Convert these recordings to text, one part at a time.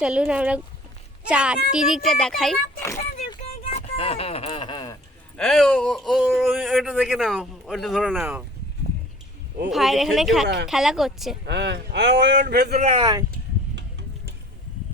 চলুন আমরা চারটি দিকটা দেখাই। এই ও ও- ও ওই- ওইটা দেখে নাও ওইটা ধরে নাও। ও- এখানে খেলা করছে। হ্যাঁ ওই ওর ভেতরে আয়।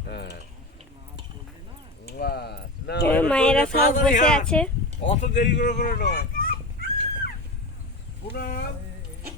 হ্যাঁ। মায়েরা সব বসে আছে। অত দেরি করে করে নয়।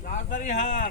তাড়াতাড়ি হার।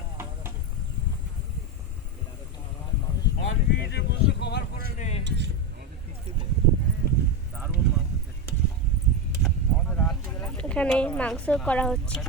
এখানে মাংস করা হচ্ছে।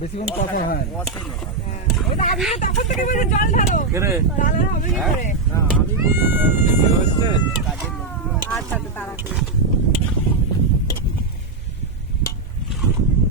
বেশিক্ষণ কথা হয়। কেরে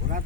ওরা তাড়াতাড়ি করছে মানে কষা মাংস দিয়ে তোমাকে মারবে।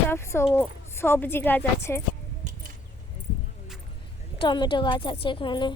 সব সব- সবজি গাছ আছে। টমেটো গাছ আছে এখানে।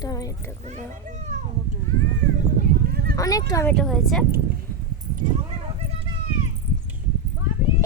টমেটোগুলো অনেক টমেটো হয়েছে।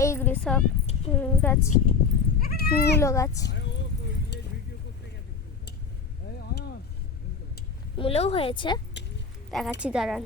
এইগুলি সব গাছ মূলো গাছ। মূলও হয়েছে। দেখাচ্ছি দাঁড়ান।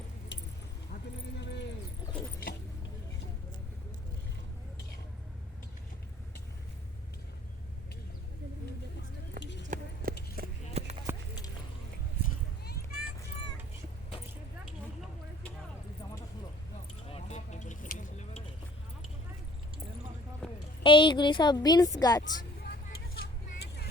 এইগুলি সব বিনস গাছ।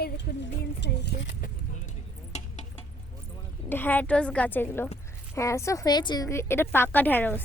এই দেখুন বিনস হয়েছে। ঢ্যাঁড়স গাছ এগুলো। ঢ্যাঁড়সও হয়েছে এটা পাকা ঢ্যাঁড়স।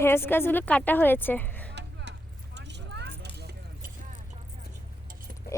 ঢ্যাঁড়স গাছগুলো কাটা হয়েছে।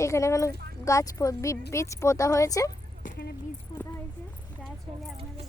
এখানে এখানে গাছ বীজ পোতা হয়েছে? এখানে বীজ পোতা হয়েছে। গাছ হলে আপনাদের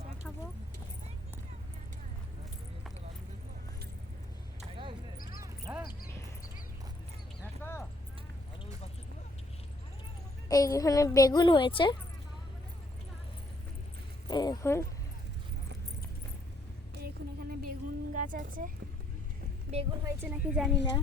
এইখানে বেগুন হয়েছে এই দেখুন এখন এখানে বেগুন গাছ আছে। বেগুন হয়েছে নাকি জানি না।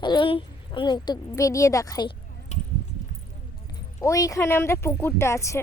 চলুন আমি একটু বেরিয়ে দেখাই। ওইখানে আমাদের পুকুরটা আছে।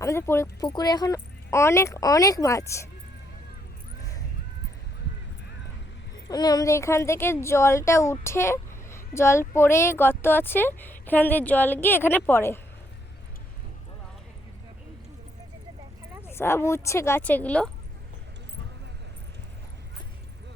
আমাদের পুকুরে এখন অনেক অনেক মাছ। মানে আমাদের এখান থেকে জলটা উঠে জল পড়ে গর্ত আছে এখান থেকে জল গিয়ে এখানে পড়ে। সব উঠছে গাছ এগুলো।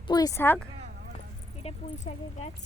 পুঁই শাক। এটা পুঁই শাকের গাছ।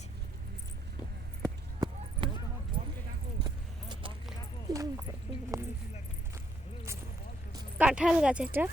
কাঁঠাল গাছ এটা।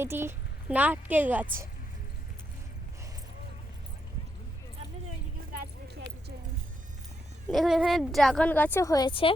এটি নারকেল গাছ। দেখুন এখানে ড্রাগন গাছও হয়েছে।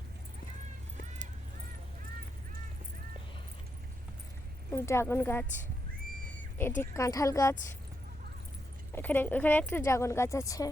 ড্রাগন গাছ। এটি কাঁঠাল গাছ। এখানে এখানে একটা ড্রাগন গাছ আছে।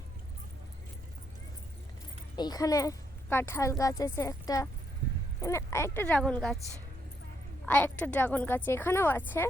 এইখানে কাঁঠাল গাছ আছে একটা। এখানে একটা ড্রাগন গাছ। আর একটা ড্রাগন গাছ এখানেও আছে।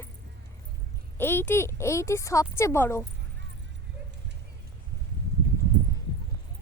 এইটি এইটি সবচেয়ে বড়।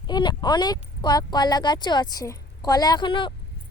এখানে অনেক কলা গাছও আছে। কলা এখনও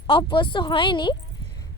অবশ্য হয়নি,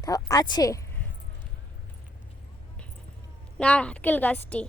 তাও আছে। নারকেল গাছটি।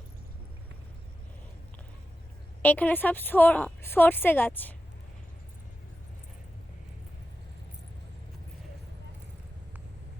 এখানে সব সর- সর্ষে গাছ।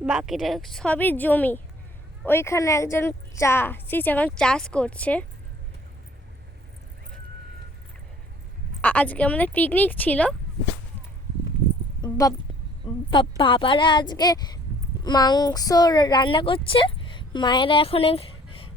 বাকিটা সবই জমি। ওইখানে একজন চাষি এখন চাষ করছে। আজকে আমাদের পিকনিক ছিল। বাবারা আজকে মাংস রান্না করছে। মায়েরা এখন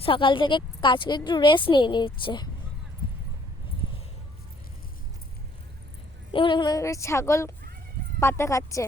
সকাল থেকে কাজ করে একটু রেস্ট নিয়ে নিচ্ছে। এখানে ছাগল পাতা খাচ্ছে।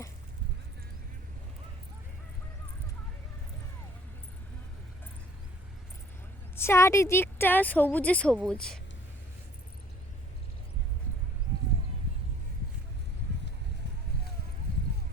চারিদিকটা সবুজে সবুজ।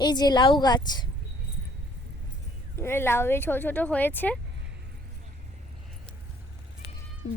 এই যে লাউ গাছ। লাউ ছোট ছোট হয়েছে।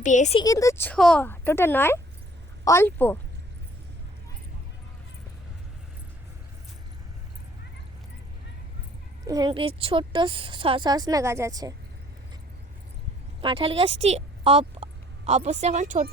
বেশি কিন্তু ছোটটা নয়, অল্প। ছোট্ট সসনা গাছ আছে। কাঁঠাল গাছটি অবশ্যই এখন ছোট।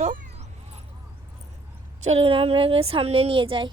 চলুন আমরা সামনে নিয়ে যাই।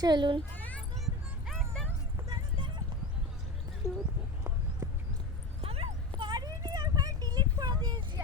চলুন।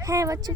হ্যাঁ বাচ্চা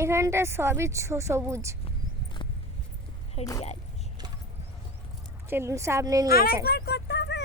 এখানটা সবই সবুজ। হরিয়ালি। চলুন সামনে নিয়ে যাই। করতে হবে?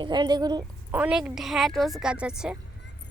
এখানে দেখুন অনেক ঢ্যাঁড়স গাছ আছে।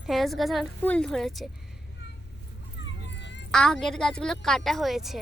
ঢ্যাঁড়স গাছ আমার ফুল ধরেছে। আগের গাছগুলো কাটা হয়েছে।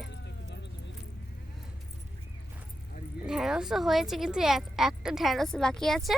ঢ্যাঁড়সও হয়েছে, কিন্তু এক, একটা ঢ্যাঁড়স বাকি আছে।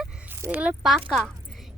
এগুলো পাকা।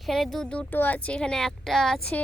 এখানে দু, দুটো আছে, এখানে একটা আছে।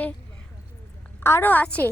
আরও আছে।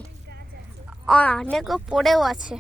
অনেকও পড়েও আছে।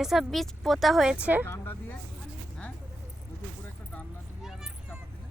এসব বীজ পোতা হয়েছে। মূল দিয়ে হ্যাঁ ওই যে উপরে একটা ডান্ডা দিয়ে আর চাপা দিলে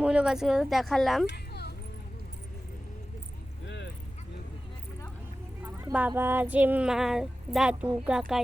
মূল গাছগুলো দেখালাম বাবা জেম্মা দাদু কাকা